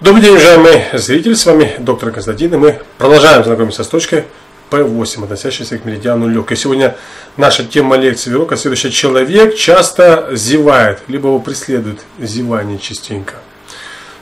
Добрый день, уважаемые зрители, с вами доктор Константин, и мы продолжаем знакомиться с точкой P8, относящейся к меридиану легкой. Сегодня наша тема лекции урока следующая. Человек часто зевает, либо его преследует зевание частенько.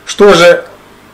Что же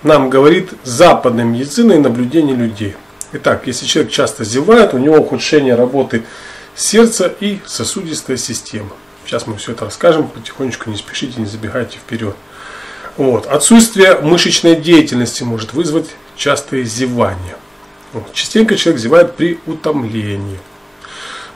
нам говорит западная медицина и наблюдение людей? Итак, если человек часто зевает, у него ухудшение работы сердца и сосудистой системы. Сейчас мы все это расскажем, потихонечку не спешите, не забегайте вперед. Вот. Отсутствие мышечной деятельности может вызвать частые зевания. Вот. Частенько человек зевает при утомлении.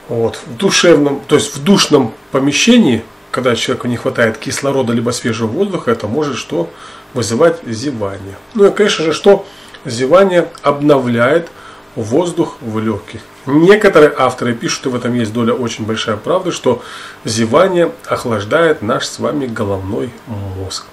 Вот. В душевном, то есть в душном помещении, когда человеку не хватает кислорода либо свежего воздуха, это может что вызывать зевание. Ну и, конечно же, что зевание обновляет воздух в легких. Некоторые авторы пишут, и в этом есть доля очень большая правды, что зевание охлаждает наш с вами головной мозг.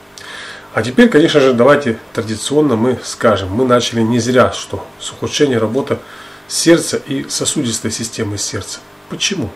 А теперь, конечно же, давайте традиционно мы скажем, мы начали не зря, что с ухудшения работы сердца и сосудистой системы сердца. Почему?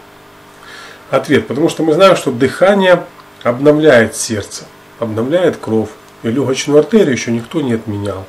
Ответ, потому что мы знаем, что дыхание обновляет сердце, обновляет кровь, и легочную артерию еще никто не отменял.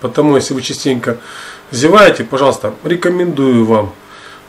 Потому, если вы частенько зеваете, пожалуйста, рекомендую вам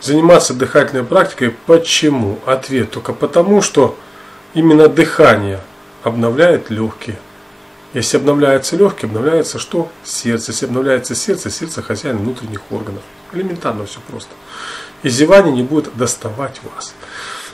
заниматься дыхательной практикой. Почему? Ответ только потому, что именно дыхание обновляет легкие. Если обновляется легкие, обновляется что? Сердце. Если обновляется сердце, сердце хозяин внутренних органов. Элементарно все просто. И зевание не будет доставать вас.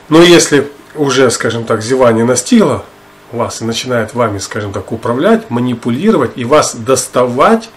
Но если уже, скажем так, зевание настигло вас и начинает вами, скажем так, управлять, манипулировать и вас доставать,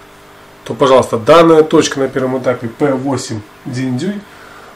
то, пожалуйста, данная точка на первом этапе P8 Диндюй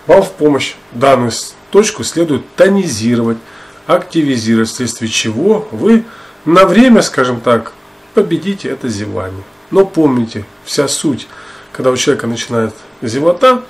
вам в помощь. Данную точку следует тонизировать, активизировать, вследствие чего вы на время, скажем так, победите это зевание. Но помните, вся суть, когда у человека начинает зевота,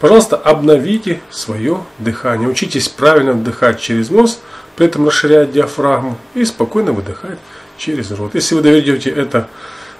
пожалуйста, обновите свое дыхание. Учитесь правильно вдыхать через нос, при этом расширять диафрагму и спокойно выдыхать через рот. Если вы доведете это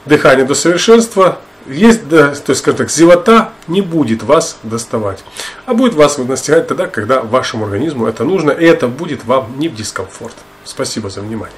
дыхание до совершенства, есть, да, то есть, скажем так, зевота не будет вас доставать, а будет вас настигать тогда, когда вашему организму это нужно, и это будет вам не в дискомфорт. Спасибо за внимание.